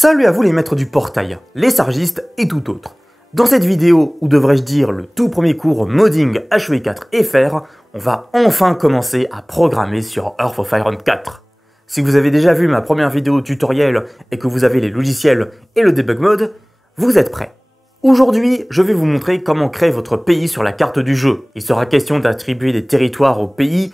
Salut à vous les maîtres du portail, les sargistes et tout autre. Dans cette vidéo, ou devrais-je dire le tout premier cours modding HE4 FR, on va enfin commencer à programmer sur Earth of Iron 4. Si vous avez déjà vu ma première vidéo tutoriel et que vous avez les logiciels et le debug mode, vous êtes prêts. Aujourd'hui, je vais vous montrer comment créer votre pays sur la carte du jeu. Il sera question d'attribuer des territoires au pays,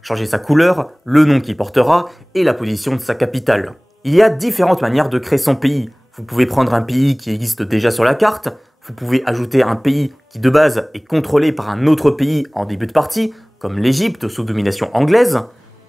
changer sa couleur, le nom qu'il portera et la position de sa capitale. Il y a différentes manières de créer son pays. Vous pouvez prendre un pays qui existe déjà sur la carte, vous pouvez ajouter un pays qui de base est contrôlé par un autre pays en début de partie, comme l'Égypte sous domination anglaise,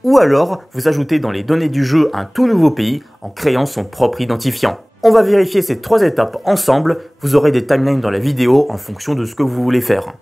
ou alors vous ajoutez dans les données du jeu un tout nouveau pays en créant son propre identifiant. On va vérifier ces trois étapes ensemble, vous aurez des timelines dans la vidéo en fonction de ce que vous voulez faire.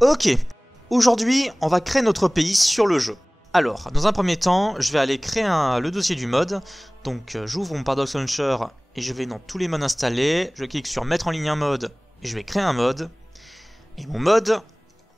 Ok, aujourd'hui on va créer notre pays sur le jeu. Alors, dans un premier temps, je vais aller créer le dossier du mode. Donc, euh, j'ouvre mon Paradox Launcher et je vais dans tous les modes installés. Je clique sur mettre en ligne un mode et je vais créer un mode. Et mon mode,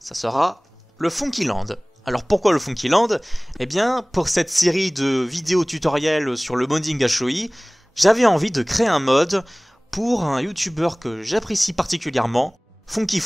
ça sera le Funkyland. Alors pourquoi le Funkyland Eh bien, pour cette série de vidéos tutoriels sur le modding HOI, j'avais envie de créer un mode pour un YouTuber que j'apprécie particulièrement, Funky.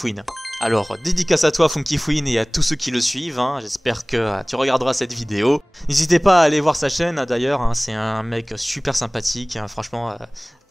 Alors, dédicace à toi Funky Fouine et à tous ceux qui le suivent, hein. j'espère que euh, tu regarderas cette vidéo. N'hésitez pas à aller voir sa chaîne d'ailleurs, hein. c'est un mec super sympathique, hein. franchement euh,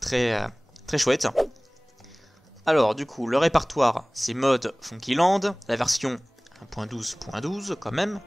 très, euh, très chouette. Alors du coup, le répertoire c'est mode Funkyland, la version 1.12.12 quand même.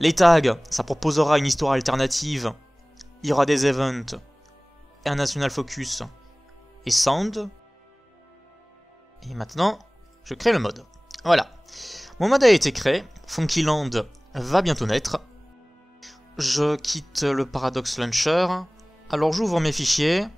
Les tags, ça proposera une histoire alternative, il y aura des events, un national focus et sound. Et maintenant, je crée le mode. Voilà. Mon mode a été créé. Funkyland va bientôt naître. Je quitte le Paradox Launcher. Alors j'ouvre mes fichiers.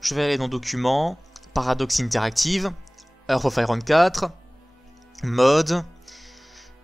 Je vais aller dans Documents, Paradox Interactive, Earth of Iron 4, Mode.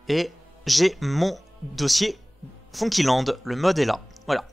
Et j'ai mon dossier Funkyland. Le mode est là. Voilà.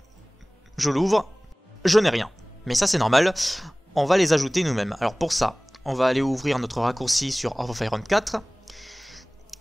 Je l'ouvre. Je n'ai rien. Mais ça c'est normal. On va les ajouter nous-mêmes. Alors pour ça, on va aller ouvrir notre raccourci sur Earth of Iron 4.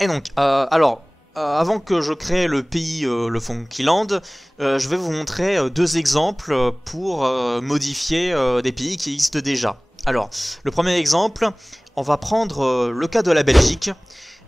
Et donc, euh, alors, euh, avant que je crée le pays, euh, le Funkyland, je vais vous montrer deux exemples pour modifier des pays qui existent déjà. Alors, le premier exemple, on va prendre le cas de la Belgique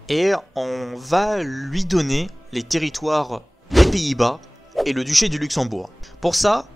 et on va lui donner les territoires des Pays-Bas et le duché du Luxembourg. Pour ça,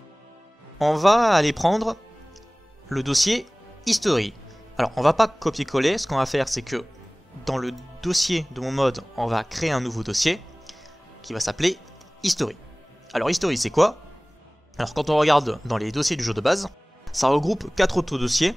on va aller prendre le dossier History. Alors, on va pas copier-coller. Ce qu'on va faire, c'est que dans le dossier de mon mode, on va créer un nouveau dossier qui va s'appeler History. Alors, History, c'est quoi? Alors, quand on regarde dans les dossiers du jeu de base, ça regroupe quatre autres dossiers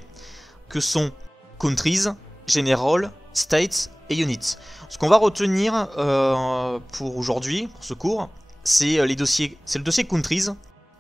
que sont Countries, General, States et Units. Ce qu'on va retenir euh, pour aujourd'hui, pour ce cours, c'est euh, les dossiers, c'est le dossier Countries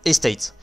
et States.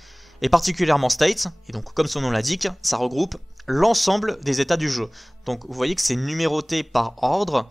Et particulièrement States, et donc comme son nom l'indique, ça regroupe l'ensemble des états du jeu. Donc vous voyez que c'est numéroté par ordre.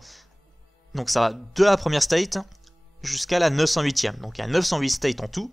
Donc ça va de la première state jusqu'à la 908ème. Donc il y a 908 states en tout.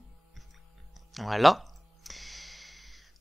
Voilà.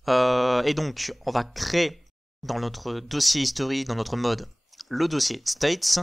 Euh, et donc on va créer dans notre dossier history, dans notre mode, le dossier states.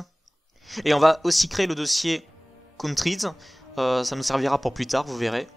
Et on va aussi créer le dossier countries. Euh, ça nous servira pour plus tard, vous verrez.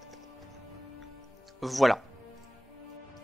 Voilà.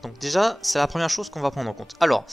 Donc déjà, c'est la première chose qu'on va prendre en compte. Alors,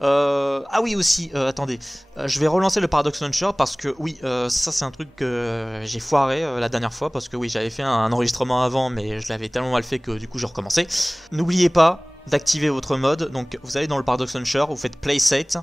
euh, ah oui aussi, euh, attendez, euh, je vais relancer le Paradox Launcher parce que oui, ça c'est un truc que j'ai foiré la dernière fois parce que oui, j'avais fait un, enregistrement avant mais je l'avais tellement mal fait que du coup j'ai recommencé. N'oubliez pas d'activer votre mode, donc vous allez dans le Paradox Launcher, vous faites Play Set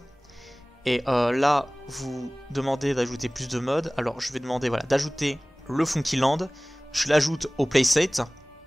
et là vous demandez d'ajouter plus de modes. Alors je vais demander voilà d'ajouter le Funkyland, je l'ajoute au Playset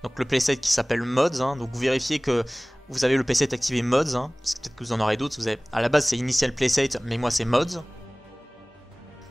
donc le playset qui s'appelle mods, hein. donc vous vérifiez que vous avez le playset activé mods, hein. peut-être que vous en aurez d'autres, vous avez... à la base c'est initial playset, mais moi c'est mods.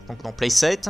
Donc dans playset,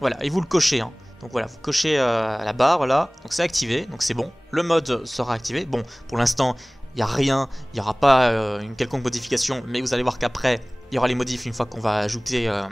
voilà, et vous le cochez, hein. donc voilà, vous cochez euh, la barre là, donc c'est activé, donc c'est bon, le mode sera activé, bon, pour l'instant il n'y a rien, il n'y aura pas euh, une quelconque modification, mais vous allez voir qu'après, il y aura les modifs une fois qu'on va ajouter euh,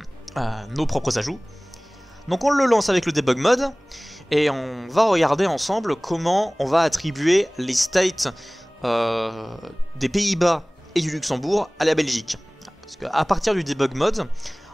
nos propres ajouts. Donc on le lance avec le debug mode, et on va regarder ensemble comment on va attribuer les states euh, des Pays-Bas et du Luxembourg à la Belgique. Parce qu'à partir du debug mode,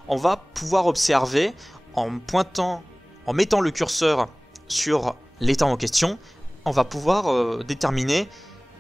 on va pouvoir observer en pointant, en mettant le curseur sur l'état en question, on va pouvoir euh, déterminer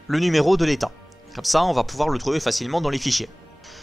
le numéro de l'état. Comme ça, on va pouvoir le trouver facilement dans les fichiers.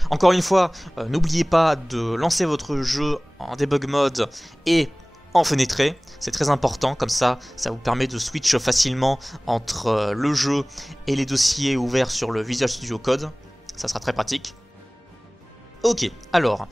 Encore une fois, euh, n'oubliez pas de lancer votre jeu en debug mode et en fenêtré, c'est très important, comme ça, ça vous permet de switch facilement entre euh, le jeu et les dossiers ouverts sur le Visual Studio Code, ça sera très pratique. Ok, alors,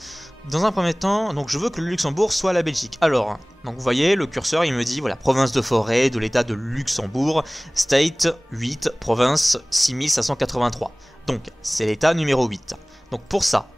dans un premier temps, donc je veux que le Luxembourg soit la Belgique. Alors, donc vous voyez, le curseur il me dit, voilà, province de forêt de l'état de Luxembourg, state 8, province 6583. Donc, c'est l'état numéro 8. Donc pour ça,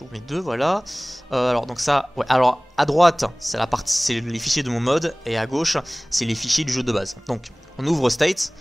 vous mets deux, voilà. Euh, alors donc ça, ouais, alors à droite, c'est la partie, c'est les fichiers de mon mode, et à gauche, c'est les fichiers du jeu de base. Donc on ouvre State,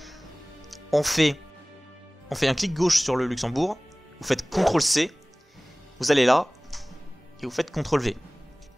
on fait, on fait un clic gauche sur le Luxembourg, vous faites CTRL C, vous allez là, et vous faites CTRL V.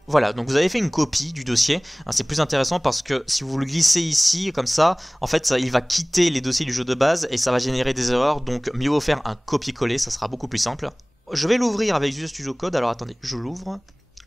Voilà, donc vous avez fait une copie du dossier. C'est plus intéressant parce que si vous le glissez ici, comme ça, en fait, ça, il va quitter les dossiers du jeu de base et ça va générer des erreurs. Donc, mieux vaut faire un copier-coller, ça sera beaucoup plus simple. Je vais l'ouvrir avec Visual Studio Code. Alors, attendez, je l'ouvre.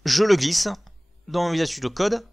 Je le glisse dans Visual Studio Code.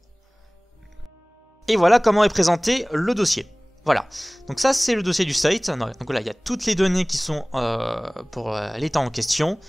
Et voilà comment est présenté le dossier. Voilà, donc ça c'est le dossier du site. Donc là, il y a toutes les données qui sont euh, pour euh, l'état en question.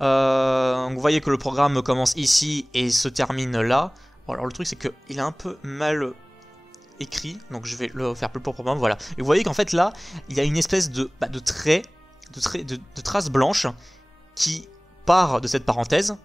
Euh, vous voyez que le programme commence ici et se termine là. alors le truc c'est qu'il est un peu mal écrit, donc je vais le faire plus proprement, voilà. Et vous voyez qu'en fait là, il y a une espèce de, bah, de trait, de, trait de, trace blanche qui part de cette parenthèse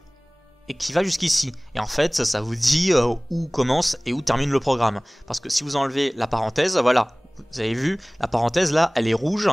et qui va jusqu'ici. Et en fait, ça, vous dit euh, où commence et où termine le programme. Parce que si vous enlevez la parenthèse, voilà, vous avez vu, la parenthèse là, elle est rouge,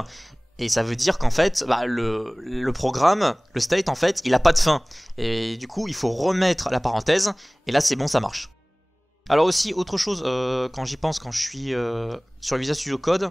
et ça veut dire qu'en fait, bah, le, programme, le state, en fait, il n'a pas de fin. Et du coup, il faut remettre la parenthèse, et là, c'est bon, ça marche. Alors aussi, autre chose, euh, quand j'y pense, quand je suis euh, sur le Visual Studio Code,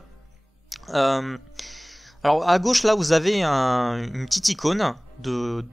alors à gauche, là, vous avez une petite icône de,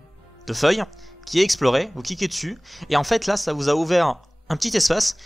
de feuille qui est explorée, vous cliquez dessus, et en fait, là, ça vous a ouvert un petit espace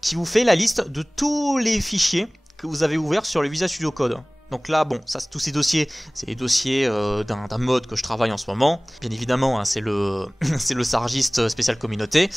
qui vous fait la liste de tous les fichiers que vous avez ouverts sur le Visual Studio Code. Donc là, bon, ça, tous ces dossiers, c'est les dossiers euh, d'un mode que je travaille en ce moment. Bien évidemment, hein, c'est le, le sargiste spécial communauté.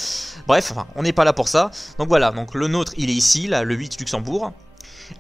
Bref, on n'est pas là pour ça. Donc voilà, donc le nôtre, il est ici, là, le 8 Luxembourg.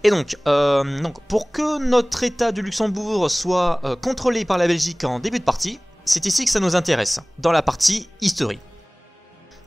Et donc, euh, donc, pour que notre état du Luxembourg soit euh, contrôlé par la Belgique en début de partie, c'est ici que ça nous intéresse, dans la partie history.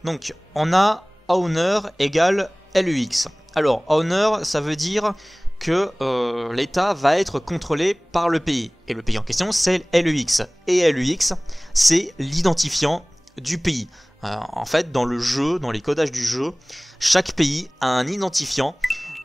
Donc, on a owner égale LUX. Alors, owner, ça veut dire que euh, l'État va être contrôlé par le pays. Et le pays en question, c'est LUX. Et LUX, c'est l'identifiant du pays. Euh, en fait, dans le jeu, dans les codages du jeu, chaque pays a un identifiant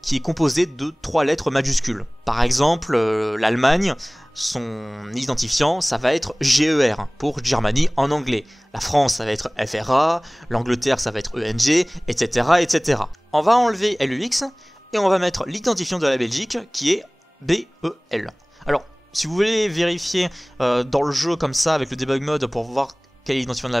qui est composé de trois lettres majuscules. Par exemple, euh, l'Allemagne, son identifiant, ça va être GER pour Germany en anglais. La France, ça va être FRA, l'Angleterre, ça va être ENG, etc., etc. On va enlever LUX et on va mettre l'identifiant de la Belgique qui est BEL. Alors, si vous voulez vérifier euh, dans le jeu comme ça avec le debug mode pour voir quel est l'identifiant de la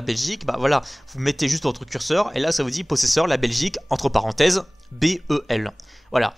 Belgique, bah voilà, vous mettez juste votre curseur et là ça vous dit possesseur la Belgique entre parenthèses BEL. Voilà.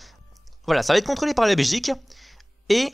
Voilà, ça va être contrôlé par la Belgique et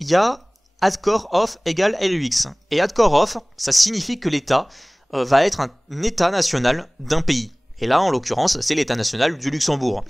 il y a addcore of égale LUX. Et addcore of, ça signifie que l'État euh, va être un État national d'un pays. Et là, en l'occurrence, c'est l'État national du Luxembourg.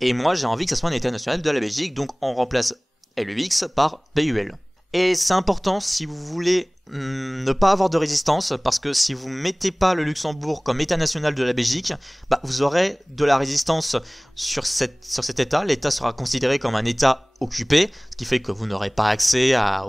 Et moi, j'ai envie que ça soit un État national de la Belgique, donc on remplace LUX par BUL. Et c'est important si vous voulez ne pas avoir de résistance, parce que si vous mettez pas le Luxembourg comme État national de la Belgique, bah, vous aurez de la résistance sur, cet État. L'État sera considéré comme un État occupé, ce qui fait que vous n'aurez pas accès à,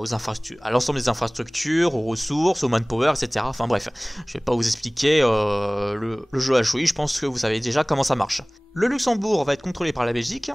à l'ensemble des infrastructures, aux ressources, au manpower, etc. Enfin bref, je vais pas vous expliquer euh, le, le jeu HOI, je pense que vous savez déjà comment ça marche. Le Luxembourg va être contrôlé par la Belgique,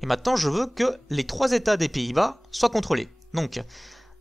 et maintenant je veux que les trois États des Pays-Bas soient contrôlés. Donc,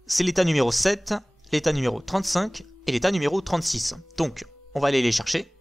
c'est l'état numéro 7, l'état numéro 35 et l'état numéro 36. Donc, on va aller les chercher.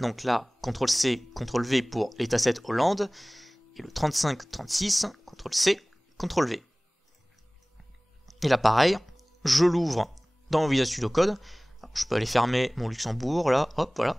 Donc là, CTRL-C, CTRL-V pour l'état 7 Hollande. Et le 35-36, CTRL-C, CTRL-V. Et là, pareil, je l'ouvre dans Visual Studio Code. je peux aller fermer mon Luxembourg, là, hop, voilà.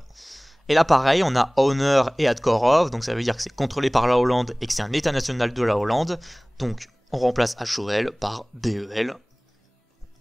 Et là, pareil, on a Owner et Adkorov, donc ça veut dire que c'est contrôlé par la Hollande et que c'est un état national de la Hollande. Donc, on remplace HOL par BEL.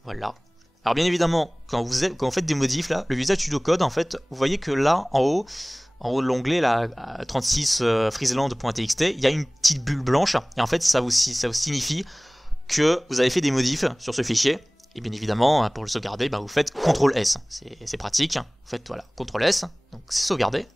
Voilà. Alors bien évidemment, quand vous, faites des modifs là, le Visual Studio Code, en fait, vous voyez que là, en haut, en haut de l'onglet là, 36 euh, friesland.txt, il y a une petite bulle blanche, et en fait, ça vous, signifie que vous avez fait des modifs sur ce fichier. Et bien évidemment, pour le sauvegarder, bah, vous faites CTRL S. C'est pratique. Vous faites voilà, CTRL S. Donc c'est sauvegardé.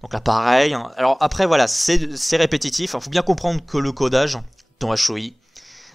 Donc là pareil. Alors après voilà, c'est répétitif. Il faut bien comprendre que le codage dans HOI,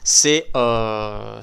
c'est euh,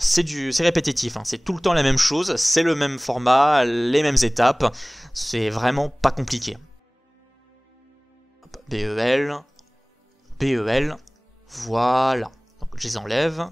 répétitif. Hein. C'est tout le temps la même chose. C'est le même format, les mêmes étapes. C'est vraiment pas compliqué. BEL, BEL, voilà. Donc je les enlève.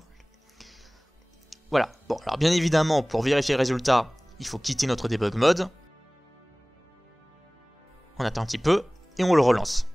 Voilà. Bon, alors bien évidemment, pour vérifier le résultat, il faut quitter notre debug mode. On attend un petit peu et on le relance.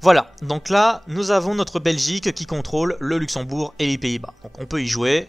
Voilà, donc là, nous avons notre Belgique qui contrôle le Luxembourg et les Pays-Bas. Donc on peut y jouer,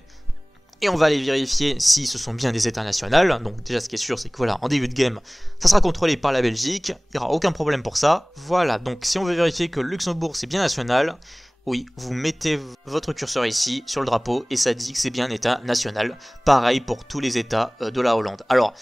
et on va aller vérifier si ce sont bien des états nationaux. Donc déjà ce qui est sûr c'est que voilà, en début de game, ça sera contrôlé par la Belgique, il n'y aura aucun problème pour ça. Voilà, donc si on veut vérifier que le Luxembourg c'est bien national, oui, vous mettez votre curseur ici sur le drapeau et ça dit que c'est bien un état national. Pareil pour tous les états euh, de la Hollande. Alors,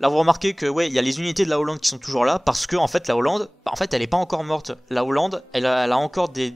Là, vous remarquez que ouais, il y a les unités de la Hollande qui sont toujours là parce que en fait, la Hollande, bah, en fait, elle n'est pas encore morte. La Hollande, elle a, encore des,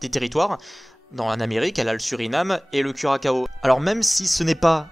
territoires. Dans l'Amérique, elle a le Suriname et le Curaçao. Alors même si ce n'est pas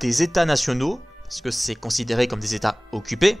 des États nationaux, parce que c'est considéré comme des États occupés,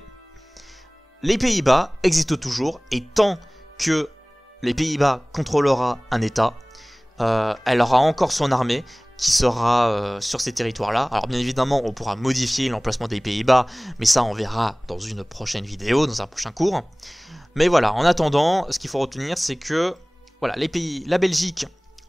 les Pays-Bas existent toujours et tant que les Pays-Bas contrôlera un État, euh, elle aura encore son armée qui sera euh, sur ces territoires-là. Alors bien évidemment, on pourra modifier l'emplacement des Pays-Bas, mais ça on verra dans une prochaine vidéo, dans un prochain cours. Mais voilà, en attendant, ce qu'il faut retenir, c'est que voilà, les pays, la Belgique,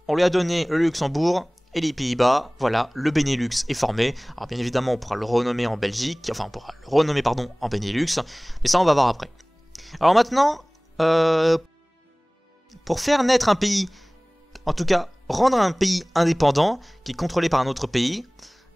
on lui a donné le Luxembourg, et les Pays-Bas, voilà, le Benelux est formé. Alors bien évidemment, on pourra le renommer en Belgique, enfin on pourra le renommer pardon en Benelux, mais ça on va voir après. Alors maintenant, euh, pour faire naître un pays, en tout cas rendre un pays indépendant, qui est contrôlé par un autre pays,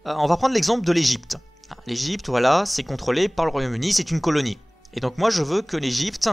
euh, on va prendre l'exemple de l'Égypte. Ah, L'Égypte, voilà, c'est contrôlé par le Royaume-Uni, c'est une colonie. Et donc moi je veux que l'Égypte,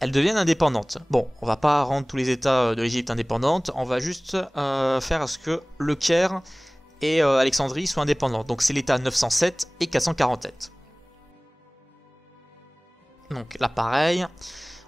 elle devienne indépendante. Bon, on va pas rendre tous les États de l'Égypte indépendantes, on va juste euh, faire à ce que le Caire et euh, Alexandrie soient indépendants. Donc c'est l'État 907 et 447. Donc là pareil,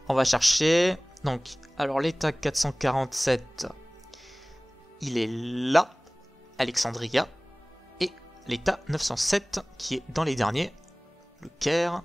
on va chercher. Donc, alors l'État 447, il est là, Alexandria, et l'état 907 qui est dans les derniers, le Caire.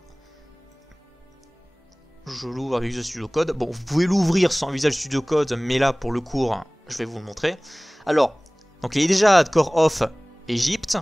Je l'ouvre avec Visual Studio Code. Bon, vous pouvez l'ouvrir sans Visual Studio Code, mais là, pour le cours, je vais vous le montrer. Alors, donc il est déjà core off Egypte,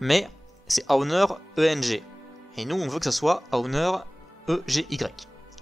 mais c'est owner ENG. Et nous, on veut que ça soit owner EGY.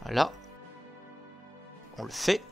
Voilà. On le fait.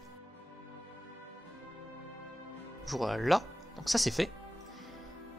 Voilà, donc ça c'est fait.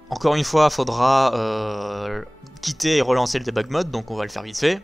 Encore une fois, faudra euh, quitter et relancer le debug mode, donc on va le faire vite fait.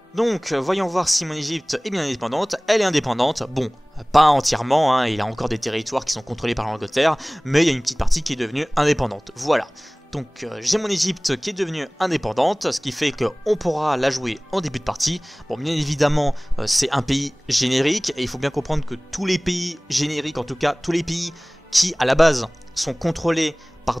Donc, voyons voir si mon Égypte est bien indépendante. Elle est indépendante, bon, pas entièrement, hein, il a encore des territoires qui sont contrôlés par l'Angleterre, mais il y a une petite partie qui est devenue indépendante. Voilà. Donc euh, j'ai mon Égypte qui est devenue indépendante, ce qui fait qu'on pourra la jouer en début de partie. Bon bien évidemment euh, c'est un pays générique et il faut bien comprendre que tous les pays génériques, en tout cas tous les pays qui à la base sont contrôlés par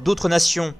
d'autres nations,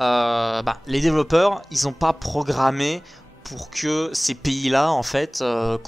euh, bah, les développeurs, ils n'ont pas programmé pour que ces pays-là, en fait, euh,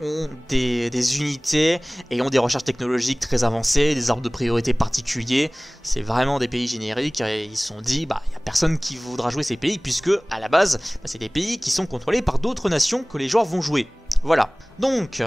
ont des, unités et ont des recherches technologiques très avancées, des arbres de priorité particuliers. C'est vraiment des pays génériques et ils se sont dit, bah, il n'y a personne qui voudra jouer ces pays puisque, à la base, bah, c'est des pays qui sont contrôlés par d'autres nations que les joueurs vont jouer. Voilà. Donc,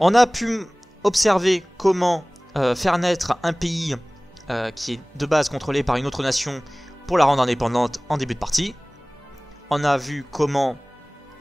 on a pu observer comment euh, faire naître un pays euh, qui est de base contrôlé par une autre nation pour la rendre indépendante en début de partie. On a vu comment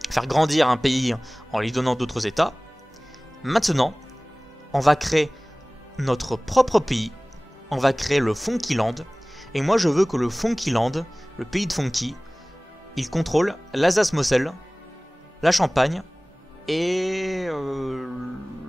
faire grandir un pays en lui donnant d'autres états. Maintenant, on va créer notre propre pays. On va créer le Funkyland. Et moi, je veux que le Funkyland, le pays de Funky, il contrôle l'Alsace-Moselle, la Champagne et euh,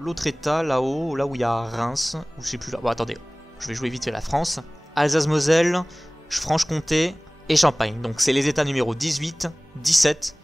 l'autre état là-haut, là où il y a Reims, ou je sais plus là. Bon, attendez, je vais jouer vite fait la France. Alsace-Moselle, Franche-Comté et Champagne. Donc c'est les états numéro 18, 17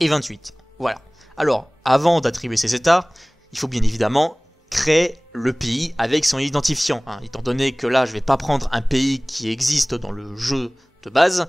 et 28. Voilà. Alors, avant d'attribuer ces états, il faut bien évidemment créer le pays avec son identifiant. Hein. Étant donné que là, je ne vais pas prendre un pays qui existe dans le jeu de base,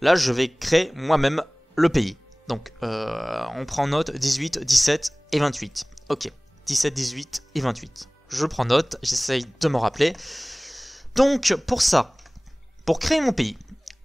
là, je vais créer moi-même le pays. Donc, euh, on prend note 18, 17 et 28. Ok, 17, 18 et 28. Je prends note, j'essaye de me rappeler. Donc, pour ça, pour créer mon pays,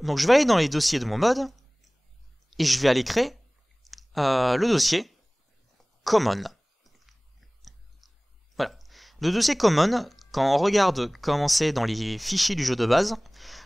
donc je vais aller dans les dossiers de mon mode, et je vais aller créer euh, le dossier Common. Voilà. Le dossier Common, quand on regarde comment c'est dans les fichiers du jeu de base,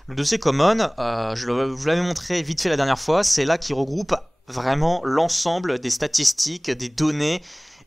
le dossier Common, euh, je vous l'avais montré vite fait la dernière fois, c'est là qui regroupe vraiment l'ensemble des statistiques, des données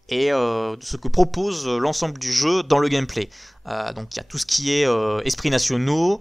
et euh, ce que propose l'ensemble du jeu dans le gameplay. Euh, donc il y a tout ce qui est euh, esprits nationaux,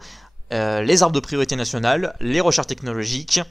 les arbres de priorité nationale, les recherches technologiques,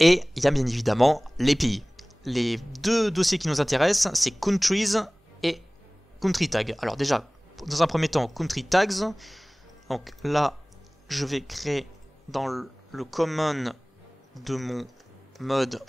et il y a bien évidemment les pays. Les deux dossiers qui nous intéressent, c'est Countries et Country Tag. Alors déjà, dans un premier temps, Country Tags. Donc là, je vais créer dans le common de mon mode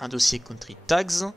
un dossier Country Tags.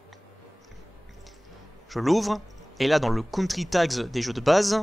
Je l'ouvre. Et là, dans le Country Tags des jeux de base,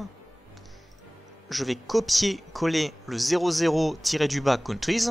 je vais copier-coller le 00-du-bas Countries.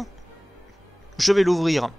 Je vais l'ouvrir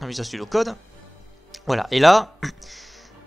dans Visual Studio Code. Voilà. Et là,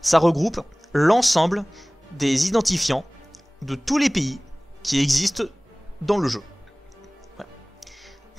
ça regroupe l'ensemble des identifiants de tous les pays qui existent dans le jeu.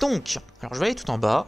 Donc, alors je vais aller tout en bas.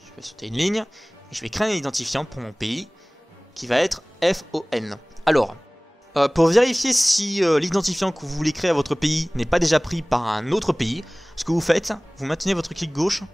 Je vais sauter une ligne. Et je vais créer un identifiant pour mon pays qui va être FON. Alors, euh, pour vérifier si euh, l'identifiant que vous voulez créer à votre pays n'est pas déjà pris par un autre pays, ce que vous faites, vous maintenez votre clic gauche,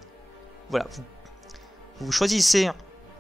voilà, vous, choisissez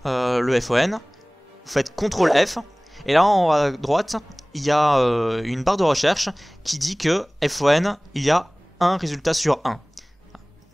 euh, le FON, vous faites CTRL F, et là en à droite, il y a une barre de recherche qui dit que FON, il y a un résultat sur 1.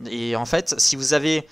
Et en fait, si vous avez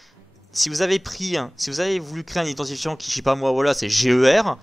si vous avez pris, si vous avez voulu créer un identifiant qui, je sais pas moi, voilà, c'est GER,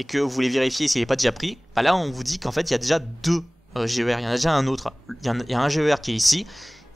et que vous voulez vérifier s'il n'est pas déjà pris, bah là on vous dit qu'en fait il y a déjà deux euh, GER, il y en a déjà un autre. Il y, a un GER qui est ici,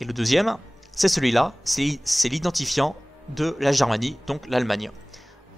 et le deuxième, c'est celui-là, c'est l'identifiant de la Germanie, donc l'Allemagne.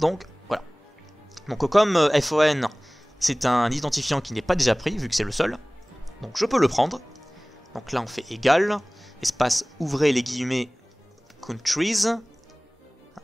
Donc voilà. Donc comme euh, FON, c'est un identifiant qui n'est pas déjà pris, vu que c'est le seul, donc je peux le prendre. Donc là on fait égal, espace ouvrez les guillemets countries,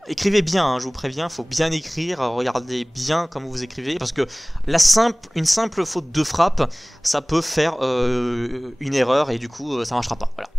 Écrivez bien, hein, je vous préviens, faut bien écrire, regardez bien comment vous écrivez, parce que la simple, une simple faute de frappe, ça peut faire euh, une erreur et du coup euh, ça marchera pas. Voilà.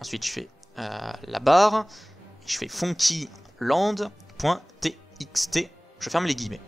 ensuite je fais euh, la barre, je fais funkyland.txt, je ferme les guillemets.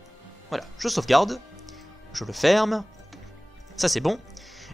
Voilà, je sauvegarde, je le ferme, ça c'est bon.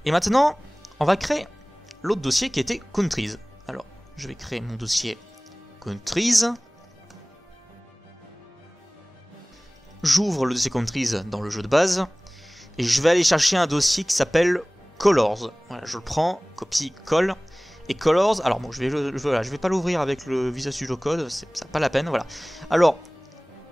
Et maintenant, on va créer l'autre dossier qui était countries. Alors, je vais créer mon dossier countries. J'ouvre le dossier countries dans le jeu de base, et je vais aller chercher un dossier qui s'appelle Colors. Voilà, je le prends, copie, colle, et Colors, alors bon, je vais, je, je vais pas l'ouvrir avec le Visual Studio Code, c'est pas la peine, voilà. Alors,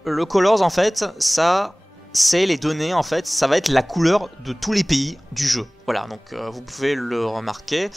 le Colors, en fait, ça, c'est les données, en fait, ça va être la couleur de tous les pays du jeu. Voilà, donc euh, vous pouvez le remarquer.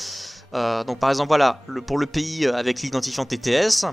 Euh, donc par exemple, voilà, pour le pays avec l'identifiant TTS,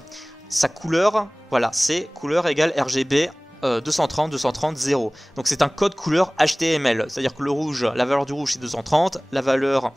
sa couleur, voilà, c'est couleur égale RGB 230, 230, 0. Donc c'est un code couleur HTML. C'est-à-dire que le rouge, la valeur du rouge c'est 230, la valeur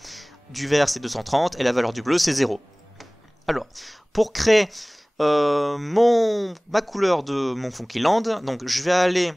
du vert c'est 230 et la valeur du bleu c'est 0. Alors, pour créer euh, mon, ma couleur de mon Funkyland, donc je vais aller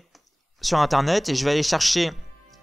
sur internet et je vais aller chercher,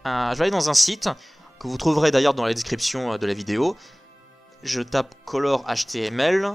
un, je vais aller dans un site que vous trouverez d'ailleurs dans la description euh, de la vidéo. Je tape color HTML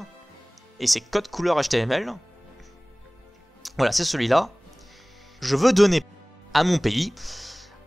et c'est code couleur HTML. Voilà, c'est celui-là je veux donner à mon pays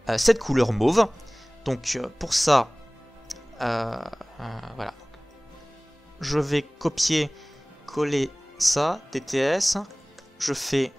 euh, cette couleur mauve. Donc euh, pour ça, euh, voilà, je vais copier, coller ça, TTS, je fais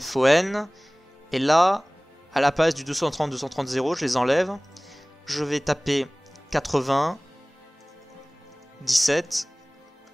FON, et là, à la place du 230, 230, 0, je les enlève, je vais taper 80, 17,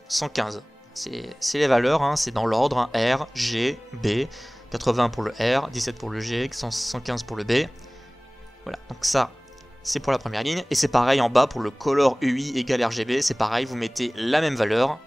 115. C'est les valeurs, hein, c'est dans l'ordre, hein, R, G, B, 80 pour le R, 17 pour le G, 115 pour le B. Voilà, donc ça, c'est pour la première ligne. Et c'est pareil en bas pour le color UI égale RGB, c'est pareil, vous mettez la même valeur.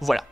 Voilà.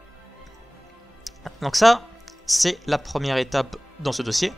Donc ça, c'est la première étape dans ce dossier.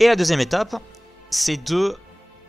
Et la deuxième étape, c'est de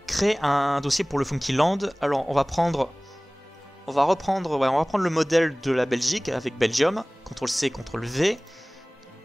créer un dossier pour le Funkyland. Alors, on va prendre... On va reprendre, on va prendre le modèle de la Belgique avec Belgium, CTRL-C, CTRL-V,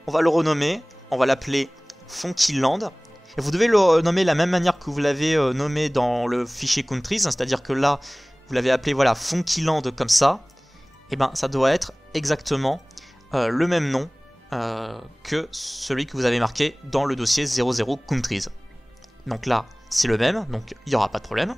on va le renommer, on va l'appeler Funkyland. Et vous devez le nommer de la même manière que vous l'avez euh, nommé dans le fichier countries, c'est-à-dire que là, vous l'avez appelé voilà Funkyland comme ça, et eh ben ça doit être exactement euh, le même nom euh, que celui que vous avez marqué dans le dossier 00 Countries. Donc là, c'est le même, donc il n'y aura pas de problème.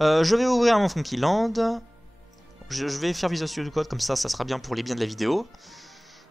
Je vais ouvrir mon Funkyland. Je, je vais faire visualisation du code, comme ça, ça sera bien pour les biens de la vidéo.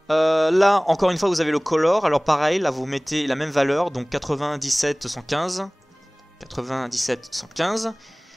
Là, encore une fois, vous avez le color. Alors pareil, là, vous mettez la même valeur, donc 97 115. 97 115.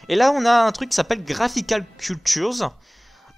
Et là, on a un truc qui s'appelle Graphical Cultures.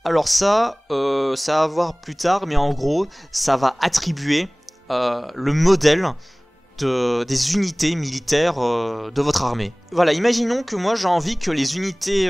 Alors ça, euh, ça va voir plus tard, mais en gros, ça va attribuer euh, le modèle de, des unités militaires euh, de votre armée. Voilà, imaginons que moi j'ai envie que les unités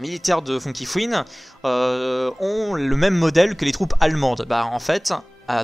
militaires de Funky Fouine ont le même modèle que les troupes allemandes. Bah en fait,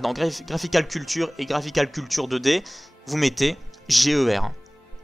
dans Graphical Culture et Graphical Culture 2D, vous mettez GER.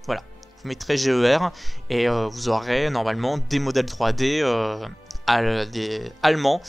Voilà, vous mettrez GER et vous aurez normalement des modèles 3D des Allemands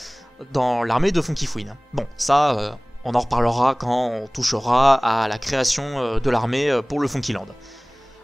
dans l'armée de Funky Fouine. Bon, ça, euh, on en reparlera quand on touchera à la création euh, de l'armée euh, pour le Funkyland.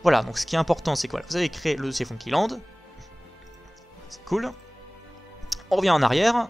Voilà, donc ce qui est important, c'est que vous avez créé le dossier Funkyland. C'est cool. On revient en arrière,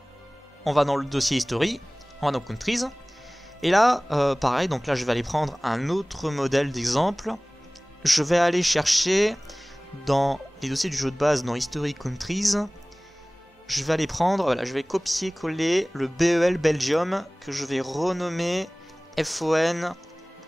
on va dans le dossier History, on va dans Countries. Et là, pareil, donc là je vais aller prendre un autre modèle d'exemple. Je vais aller chercher dans les dossiers du jeu de base dans History Countries je vais aller prendre, voilà, je vais copier-coller le BEL Belgium que je vais renommer FON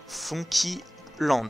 Funky Land.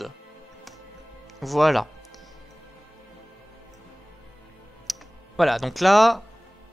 Voilà. Voilà, donc là,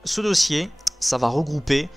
ce dossier, ça va regrouper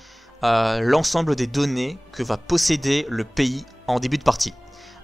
euh, l'ensemble des données que va posséder le pays en début de partie.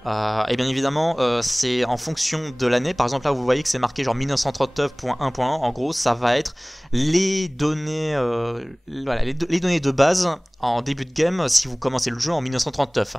Euh, et bien évidemment, euh, c'est en fonction de l'année. Par exemple, là, vous voyez que c'est marqué genre 1939.1.1. En gros, ça va être les données, euh, voilà, les, données de base en début de game si vous commencez le jeu en 1939.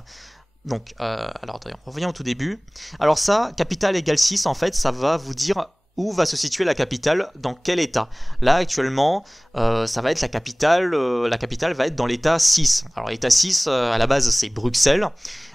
Donc, alors, attendez, revenons au tout début. Alors ça, capital égale 6, en fait, ça va vous dire où va se situer la capitale, dans quel état. Là, actuellement, ça va être la capitale, la capitale va être dans l'état 6. Alors, l'état 6, à la base, c'est Bruxelles.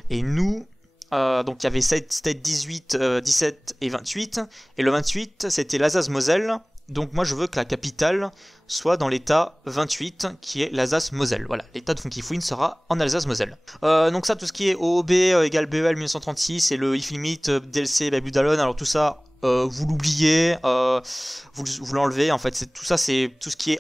Et nous, euh, donc il y avait 7, 18, 17 et 28. Et le 28, c'était l'Alsace-Moselle. Donc moi je veux que la capitale soit dans l'état 28, qui est l'Alsace-Moselle. Voilà, l'état de Funky Fouine sera en Alsace-Moselle. Euh, donc ça, tout ce qui est OOB euh, égale BEL 1936 et le if limit DLC Babudalon, alors tout ça, vous l'oubliez, vous, vous l'enlevez. En fait, tout ça, c'est tout ce qui est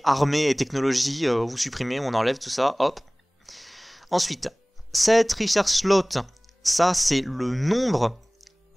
armée et technologie, vous supprimez, on enlève tout ça, hop. Ensuite, cette research slot, ça, c'est le nombre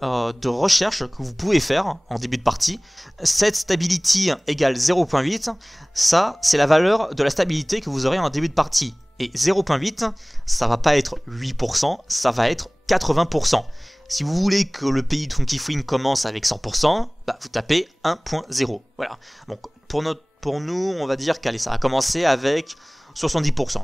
euh, de recherches que vous pouvez faire en début de partie. Set stability égale 0.8, ça, c'est la valeur de la stabilité que vous aurez en début de partie. Et 0.8, ça va pas être 8%, ça va être 80%. Si vous voulez que le pays de Funky Fouine commence avec 100%, bah, vous tapez 1.0. Voilà. Donc pour nous, on va dire qu'allez, ça va commencer avec 70%.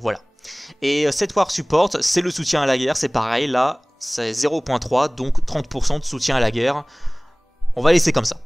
Voilà. Et euh, cette War Support, c'est le soutien à la guerre, c'est pareil, là, c'est 0.3, donc 30% de soutien à la guerre. On va laisser comme ça.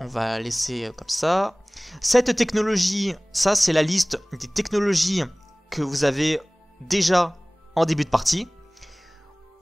On va laisser euh, comme ça. Cette technologie, ça c'est la liste des technologies que vous avez déjà en début de partie.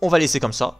On va laisser comme ça.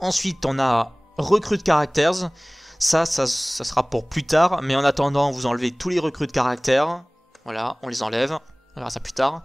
Ensuite, on a recrute caractères. Ça, ça, ça, sera pour plus tard. Mais en attendant, vous enlevez tous les recrues de caractères. Voilà, on les enlève. On verra ça plus tard.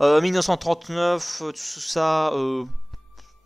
1939, euh, tout ça, euh,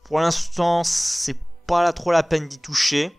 pour l'instant, c'est pas trop la peine d'y toucher.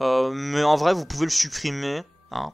Euh, mais en vrai, vous pouvez le supprimer. Hein.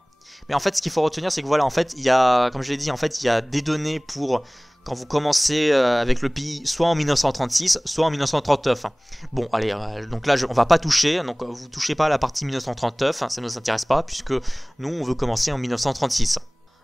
Mais en fait, ce qu'il faut retenir, c'est que voilà, en fait, il y a, comme je l'ai dit, en fait, il y a des données pour quand vous commencez avec le pays, soit en 1936, soit en 1939. Bon, allez, donc là, on va pas toucher, donc vous touchez pas à la partie 1939, hein, ça ne nous intéresse pas, puisque nous, on veut commencer en 1936.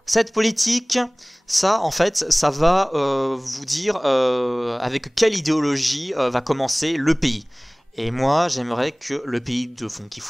Cette politique, ça, en fait, ça va euh, vous dire euh, avec quelle idéologie euh, va commencer le pays. Et moi, j'aimerais que le pays de Funky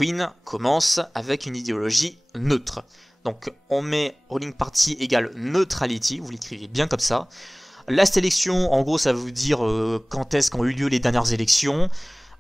commence avec une idéologie neutre. Donc, on met ruling party égale neutrality, vous l'écrivez bien comme ça. La sélection, en gros, ça veut dire quand est-ce qu'ont eu lieu les dernières élections.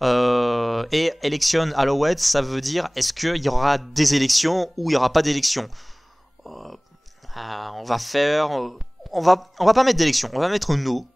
et election allowed, ça veut dire est-ce qu'il y aura des élections ou il n'y aura pas d'élections? Euh, on va faire... On va, on va pas mettre d'élection, on va mettre no.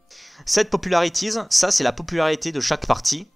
Cette popularities, ça c'est la popularité de chaque parti.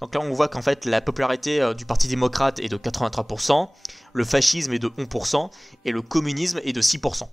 Donc là on voit qu'en fait la popularité euh, du Parti démocrate est de 83%. le fascisme est de 11% et le communisme est de 6%.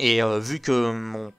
Et euh, vu que mon,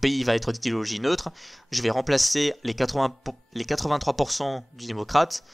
pays va être d'idéologie neutre, je vais remplacer les, 80, les 83% du démocrate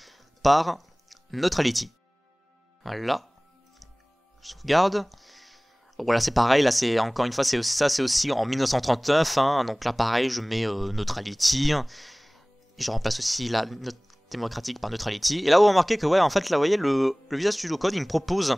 par neutrality. Voilà. Sauvegarde. Voilà, c'est pareil, là c'est encore une fois, c'est ça c'est aussi en 1939, hein, donc là pareil, je mets euh, neutrality, je remplace aussi la démocratique par neutrality. Et là vous remarquez que ouais, en fait là voyez, le, le Visual Studio Code il me propose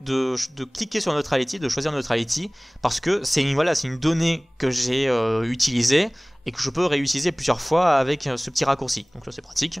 de, cliquer sur neutrality, de choisir neutrality, parce que c'est une, une donnée que j'ai euh, utilisée et que je peux réutiliser plusieurs fois avec euh, ce petit raccourci. Donc là c'est pratique.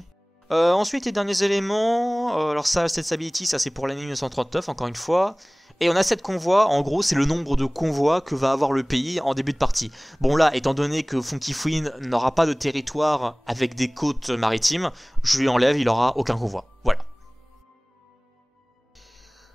ensuite les derniers éléments, alors ça, cette stability, ça c'est pour l'année 1939 encore une fois. Et on a cette convoi, en gros, c'est le nombre de convois que va avoir le pays en début de partie. Bon là, étant donné que Funky Fouine n'aura pas de territoire avec des côtes maritimes, je lui enlève, il aura aucun convoi. Voilà.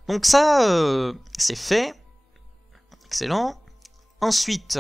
Donc ça, euh, c'est fait. Excellent. Ensuite,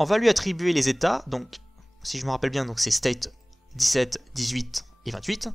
on va lui attribuer les états. Donc, si je me rappelle bien, c'est state 17, 18 et 28.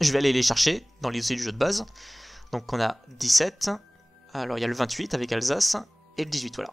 Je vais aller les chercher dans les dossiers du jeu de base. Donc on a 17, alors il y a le 28 avec Alsace et le 18, voilà.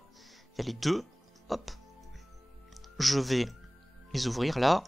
Il y a les deux, hop. Je vais les ouvrir là.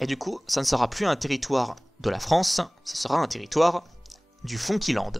Et du coup, ça ne sera plus un territoire de la France, ce sera un territoire du Funkyland.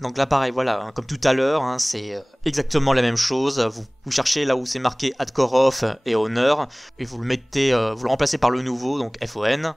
Donc là pareil, voilà, hein, comme tout à l'heure, hein, c'est euh, exactement la même chose. Vous, cherchez là où c'est marqué Adkorov et Honor, et vous le mettez, euh, vous le remplacez par le nouveau, donc FON.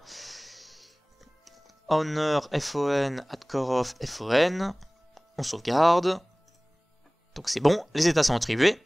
Honor, FON, Adkorov, FON. On sauvegarde. Donc c'est bon, les états sont attribués.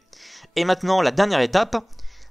Et maintenant, la dernière étape,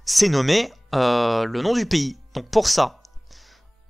c'est nommer euh, le nom du pays. Donc pour ça,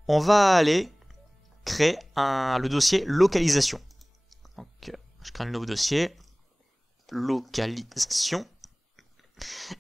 on va aller créer un, le dossier localisation. Donc euh, je crée un nouveau dossier. Localisation.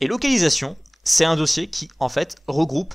Et localisation, c'est un dossier qui en fait regroupe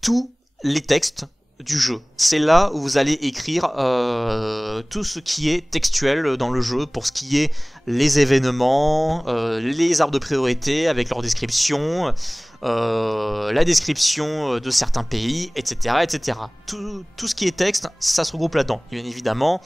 tous les textes du jeu. C'est là où vous allez écrire euh, tout ce qui est textuel dans le jeu pour ce qui est les événements, euh, les arbres de priorité avec leur description, euh, la description de certains pays, etc. etc. Tout, tout, ce qui est texte, ça se regroupe là-dedans. Bien évidemment,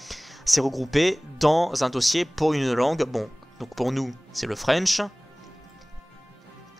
c'est regroupé dans un dossier pour une langue. Bon, donc pour nous, c'est le French.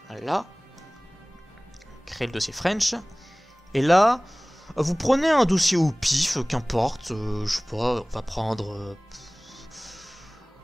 Voilà. Créer le dossier French. Et là, vous prenez un dossier au pif, qu'importe, euh, je sais pas, on va prendre... Euh,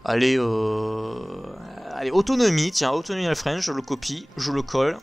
allez, euh, allez, autonomie, tiens, autonomie French, je le copie, je le colle,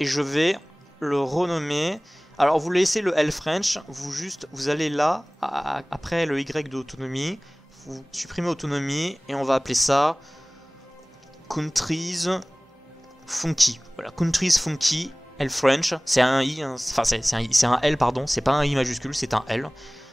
et je vais le renommer... Alors vous laissez le L French, vous juste, vous allez là, après le Y d'autonomie, vous supprimez autonomie, et on va appeler ça Countries Funky. Voilà, Countries Funky, L French, c'est un I, hein, enfin c'est un, un, L pardon, c'est pas un I majuscule, c'est un L.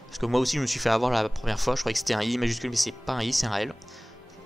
Parce que moi aussi je me suis fait avoir la première fois, je croyais que c'était un I majuscule, mais c'est pas un I, c'est un L.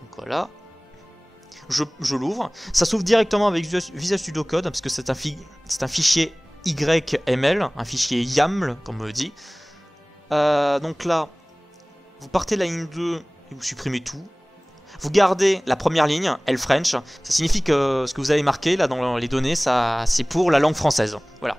Donc voilà. Je, l'ouvre. Ça s'ouvre directement avec Visual Studio Code, parce que c'est un, fichier YML, un fichier YAML, comme on me dit. Euh, donc là, vous partez la ligne 2 et vous supprimez tout. Vous gardez la première ligne, L French. Ça signifie que ce que vous avez marqué là dans les données, ça c'est pour la langue française. Voilà.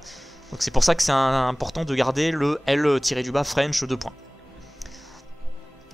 Donc c'est pour ça que c'est important de garder le L-du-bas French 2 points.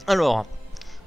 Alors,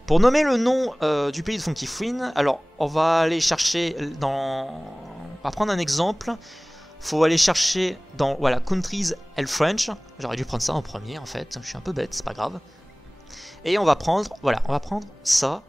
pour nommer le nom euh, du pays de Funky Fouine, alors on va aller chercher dans... On va prendre un exemple. Faut aller chercher dans, voilà, Countries L French. J'aurais dû prendre ça en premier en fait. Je suis un peu bête, c'est pas grave. Et on va prendre, voilà, on va prendre ça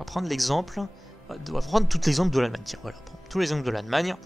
va prendre l'exemple, on va prendre tout l'exemple de l'Allemagne. Voilà, tous les exemples de l'Allemagne.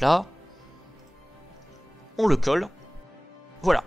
Là, on le colle. Voilà.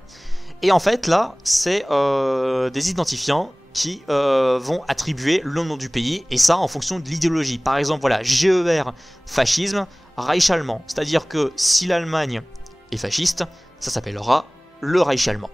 Et en fait, là, c'est euh, des identifiants qui euh, vont attribuer le nom du pays, et ça en fonction de l'idéologie. Par exemple, voilà, GER, fascisme, Reich allemand. C'est-à-dire que si l'Allemagne est fasciste, ça s'appellera le Reich allemand.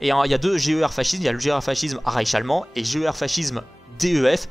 Et il y a deux GER fascisme, il y a le GER fascisme Reich allemand et GER fascisme DEF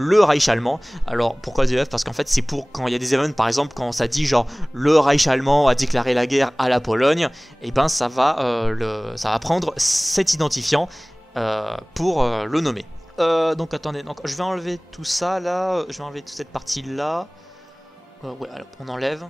le Reich allemand. Alors pourquoi DEF Parce qu'en fait c'est pour quand il y a des événements, par exemple quand ça dit genre le Reich allemand a déclaré la guerre à la Pologne, et eh ben ça va, euh, le, ça va prendre cet identifiant euh, pour euh, le nommer. donc attendez, donc, je vais enlever tout ça là, je vais enlever toute cette partie là. ouais, alors, on enlève.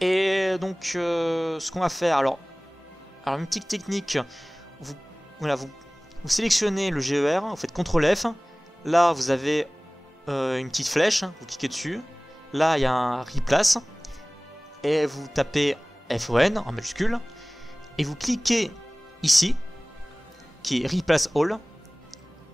Et donc ce qu'on va faire, alors, alors une petite technique, vous voilà, vous, vous sélectionnez le GER, vous faites CTRL F. Là, vous avez euh, une petite flèche, vous cliquez dessus. Là, il y a un replace. Et vous tapez FON en majuscule. Et vous cliquez ici, qui est Replace All.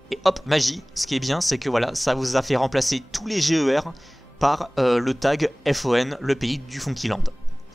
Et hop, magie. Ce qui est bien, c'est que voilà, ça vous a fait remplacer tous les GER par euh, le tag FON, le pays du Funkyland.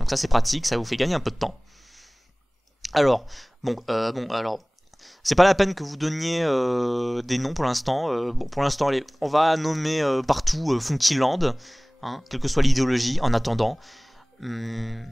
Donc ça c'est pratique, ça vous fait gagner un peu de temps. Alors, bon, euh, bon, alors, c'est pas la peine que vous donniez euh, des noms pour l'instant. Euh, bon, pour l'instant, on va nommer euh, partout Funkyland, hein, quelle que soit l'idéologie, en attendant. Hum,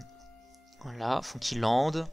voilà, Funkyland,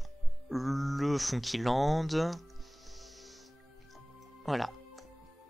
le Funkyland. Voilà.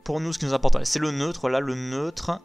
Pour nous, ce qui nous importe, c'est le neutre, là, le neutre.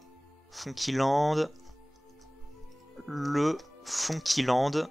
Funkyland. Le Funkyland.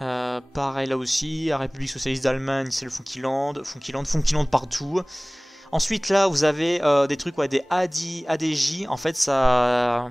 Euh, pareil là aussi, la République Socialiste d'Allemagne, c'est le Funkyland, Funkyland, Funkyland partout. Ensuite là, vous avez euh, des trucs, ouais, des AD, ADJ, en fait ça...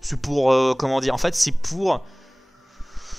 C'est pour, euh, comment dire, en fait c'est pour...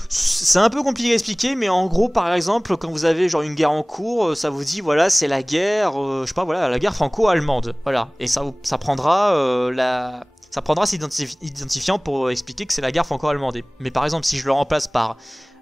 C'est un peu compliqué à expliquer, mais en gros, par exemple, quand vous avez genre une guerre en cours, ça vous dit, voilà, c'est la guerre, je sais voilà, la guerre franco-allemande, voilà. Et ça, ça prendra la... Ça prendra cet identifiant pour expliquer que c'est la guerre franco-allemande. Mais par exemple, si je le remplace par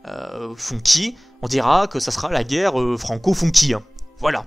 euh, funky, on dira que ça sera la guerre euh, franco-funky. Hein. Voilà.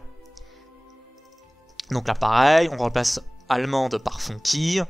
Donc là pareil, on remplace allemande par funky,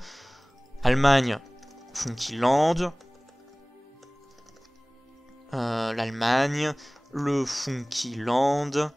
Allemagne, funkyland, euh, l'Allemagne, le funkyland,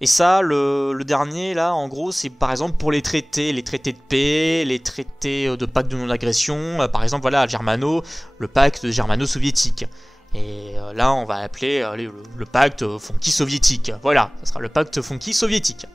et ça, le, le, dernier, là, en gros, c'est par exemple pour les traités, les traités de paix, les traités de pacte de non-agression, par exemple, voilà, Germano, le pacte germano-soviétique. Et euh, là, on va appeler euh, le, pacte funky soviétique. Voilà, ça sera le pacte funky soviétique.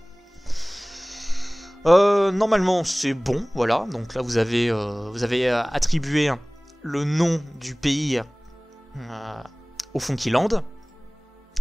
Euh, normalement, c'est bon, voilà. Donc là, vous avez, attribué le nom du pays au Funkyland.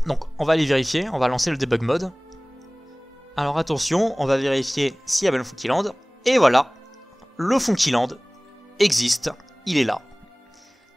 Donc, on va aller vérifier, on va lancer le debug mode. Alors attention, on va vérifier s'il y a bien le Funkyland. Et voilà, le Funkyland existe, il est là.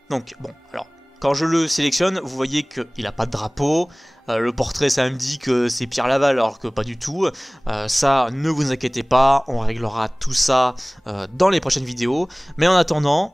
Donc, bon, alors, quand je le sélectionne, vous voyez qu'il n'a pas de drapeau. Euh, le portrait, ça me dit que c'est Pierre Laval, alors que pas du tout. Euh, ça, ne vous inquiétez pas, on réglera tout ça euh, dans les prochaines vidéos. Mais en attendant,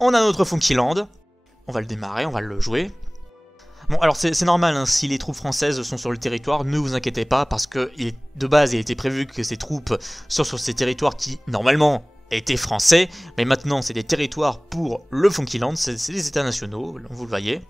on a notre Funkyland. On va le démarrer, on va le jouer. Bon, alors c'est normal, hein, si les troupes françaises sont sur le territoire, ne vous inquiétez pas, parce que de base, il était prévu que ces troupes soient sur ces territoires qui, normalement, étaient français, mais maintenant c'est des territoires pour le Funkyland, c'est des états nationaux, vous le voyez.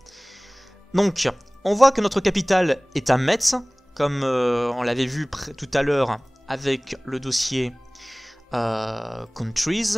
Donc, on voit que notre capitale est à Metz, comme euh, on l'avait vu tout à l'heure avec le dossier euh, Countries.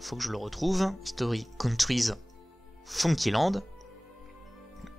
Faut que je le retrouve. History Countries Funkyland.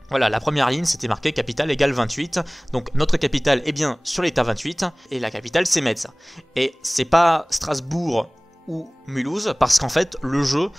Voilà, la première ligne, c'était marqué capitale égale 28. Donc notre capitale est bien sur l'état 28, et la capitale c'est Metz. Et c'est pas Strasbourg ou Mulhouse, parce qu'en fait, le jeu,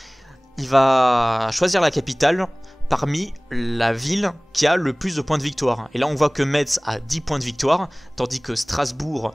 il va choisir la capitale parmi la ville qui a le plus de points de victoire. Et là, on voit que Metz a 10 points de victoire, tandis que Strasbourg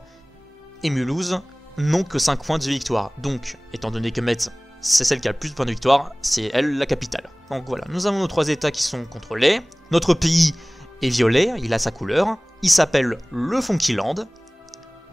et Mulhouse n'ont que 5 points de victoire. Donc, étant donné que Metz, c'est celle qui a le plus de points de victoire, c'est elle la capitale. Donc voilà, nous avons nos trois états qui sont contrôlés. Notre pays est violet, il a sa couleur. Il s'appelle le Funkyland.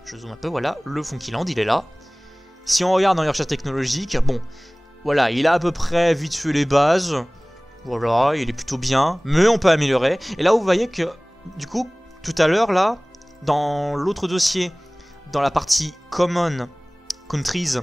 Je zoome un peu, voilà, le Funkyland, il est là. Si on regarde dans les recherches technologiques, bon, voilà, il a à peu près vite fait les bases. Voilà, il est plutôt bien, mais on peut améliorer. Et là, vous voyez que, du coup, tout à l'heure, là, dans l'autre dossier, dans la partie Common Countries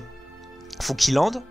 Funkyland,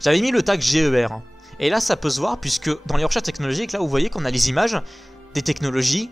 j'avais mis le tag GER. Et là, ça peut se voir, puisque dans les recherches technologiques, là, vous voyez qu'on a les images des technologies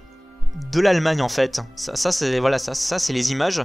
de l'Allemagne, en fait. Ça, ça c'est voilà, ça, ça c'est les images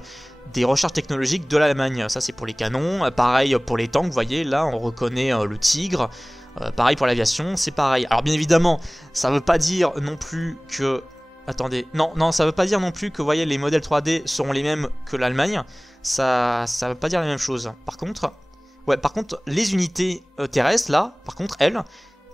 des recherches technologiques de l'Allemagne. Ça, c'est pour les canons. Pareil pour les tanks, vous voyez, là, on reconnaît euh, le Tigre. Euh, pareil pour l'aviation, c'est pareil. Alors, bien évidemment, ça veut pas dire non plus que... Attendez, non, non, ça veut pas dire non plus que, voyez, les modèles 3D seront les mêmes que l'Allemagne. Ça, ça veut pas dire la même chose. Par contre, ouais, par contre, les unités euh, terrestres, là, par contre, elles,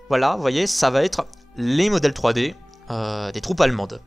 voilà, vous voyez, ça va être les modèles 3D des troupes allemandes.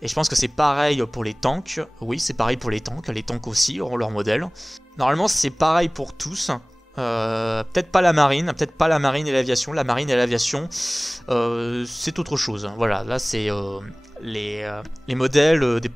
Et je pense que c'est pareil pour les tanks. Oui, c'est pareil pour les tanks. Les tanks aussi auront leur modèle. Normalement, c'est pareil pour tous. Euh, peut-être pas la marine, peut-être pas la marine et l'aviation. La marine et l'aviation, euh, c'est autre chose. Voilà, là c'est les, les, modèles des,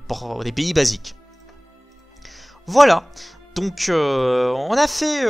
des, pays basiques. Voilà, donc on a fait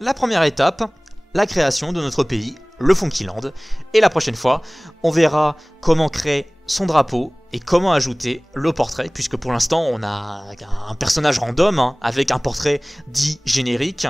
la première étape, la création de notre pays, le Funkyland. Et la prochaine fois, on verra comment créer son drapeau et comment ajouter le portrait, puisque pour l'instant on a un personnage random hein, avec un portrait dit générique.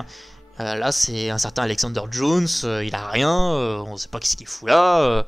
Euh, là c'est un certain Alexander Jones, euh, il a rien, euh, on sait pas ce qu'il fout là.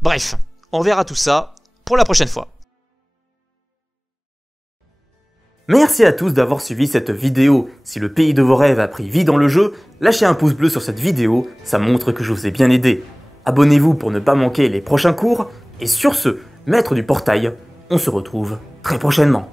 Bref, on verra tout ça pour la prochaine fois. Merci à tous d'avoir suivi cette vidéo. Si le pays de vos rêves a pris vie dans le jeu, lâchez un pouce bleu sur cette vidéo, ça montre que je vous ai bien aidé. Abonnez-vous pour ne pas manquer les prochains cours, et sur ce, maître du portail, on se retrouve très prochainement.